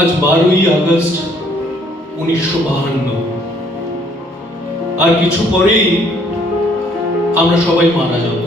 আজ বারোই আগস্ট উনিশশো বাহান্ন। আর কিছু পরেই আমরা সবাই মারা যাব।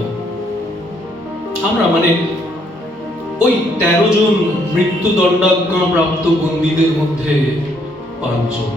আমরা মানে ওই তেরো জন মৃত্যুদণ্ডাজ্ঞা প্রাপ্ত বন্দীদের মধ্যে পাঁচজন।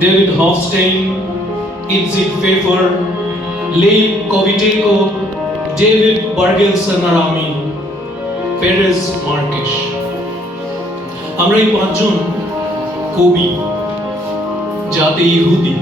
David Hofstein Itzik Fefer Leib Kvitko, David Bergelson আর আমি, পেরেস মার্কেশ। আমরা এই পাঁচজন কবি যাতে ইহুদি,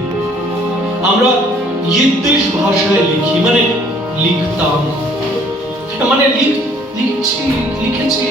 আমরা ইদ্দেশ ভাষায় লিখি মানে লিখতাম। মানে লিখ, লিখছি, লিখেছি,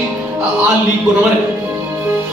আর লিখব না মানে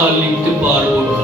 আর লিখতে পারব না।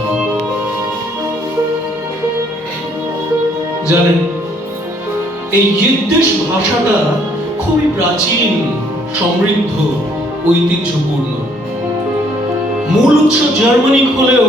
জানেন, এই ইদ্দেশ ভাষাটা খুবই প্রাচীন, সমৃদ্ধ, ঐতিহ্যপূর্ণ। মূল উৎস জার্মানিক হলেও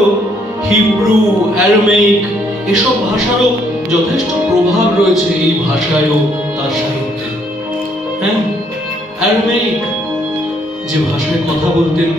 হিব্রু, অ্যারামেইক এসব ভাষারও যথেষ্ট প্রভাব রয়েছে এই ভাষায়ও তার সাহিত্যে। হ্যাঁ অ্যারামেইক, যে ভাষায় কথা বলতেন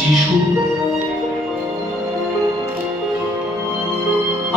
যিশু।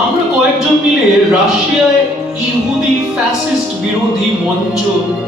আমরা কয়েকজন মিলে রাশিয়ায় ইহুদি ফ্যাসিস্ট বিরোধী মঞ্চ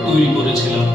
তৈরি করেছিলাম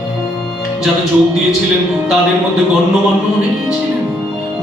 যারা যোগ দিয়েছিলেন, তাদের মধ্যে গণ্যমান্য অনেকেই ছিলেন।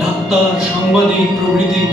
ডাক্তার, সাংবাদিক, প্রভৃতি।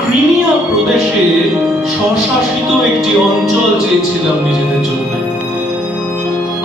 ক্রিমিয়া প্রদেশে স্বশাসিত একটি অঞ্চল চেয়েছিলাম নিজেদের জন্য।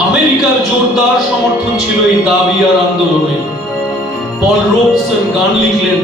আমেরিকার জোরদার সমর্থন ছিল এই দাবি আর আন্দোলনে। পল রোবসন গান লিখলেন,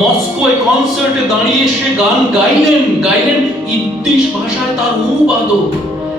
মস্কোয় কনসার্টে দাঁড়িয়ে সে গান গাইলেন গাইলেন ইদ্দিশ ভাষায় তার অনুবাদক।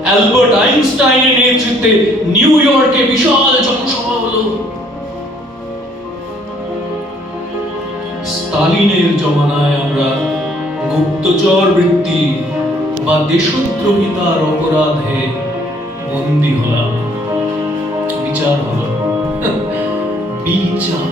অ্যালবার্ট আইনস্টাইনের নেতৃত্বে নিউ ইয়র্কে বিশাল জনসভা স্তালিনের জমানায় আমরা গুপ্তচর বৃত্তি বা দেশদ্রোহিতার অপরাধে বন্দী হলাম। বিচার হলো। বিচার।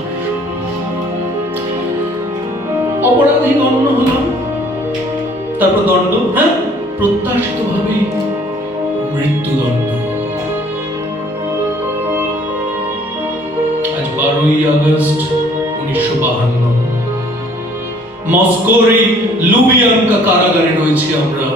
অপরাধী গণ্য হলাম। তারপর দণ্ড হ্যাঁ? প্রত্যাশিত ভাবেই মৃত্যুদণ্ড। আজ বারোই আগস্ট, উনিশশো বাহান্ন। মস্কোর এই লুবিয়ানকা কারাগারে রয়েছি আমরা।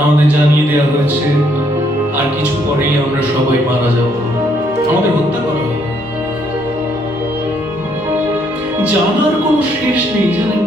আমাদের জানিয়ে দেওয়া হয়েছে, আর কিছু পরেই আমরা সবাই মারা যাব। আমাদের হত্যা করা হবে। জানার কোনো শেষ নেই, জানেন?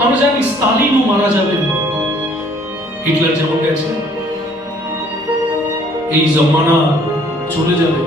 আমরা জানি স্তালিনও মারা যাবেন। হিটলার যেমন গেছে, এই জমানা চলে যাবে।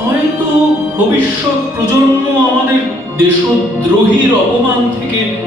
হয়তো ভবিষ্যৎ প্রজন্ম আমাদের দেশদ্রোহীর অপমান থেকে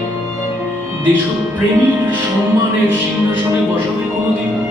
দেশপ্রেমীর সম্মানের সিংহাসনে বসাবে কোনোদিন?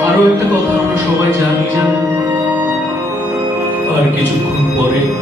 আরও একটা কথা আমরা সবাই জানি, জানেন? আর কিছুক্ষণ পরে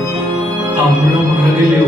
আমরা মারা গেলেও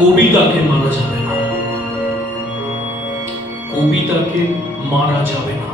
কবিতাকে মারা যাবে না। কবিতাকে মারা যাবে না।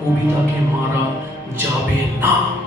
কবিতাকে মারা যাবে না।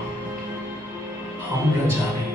আমরা জানি।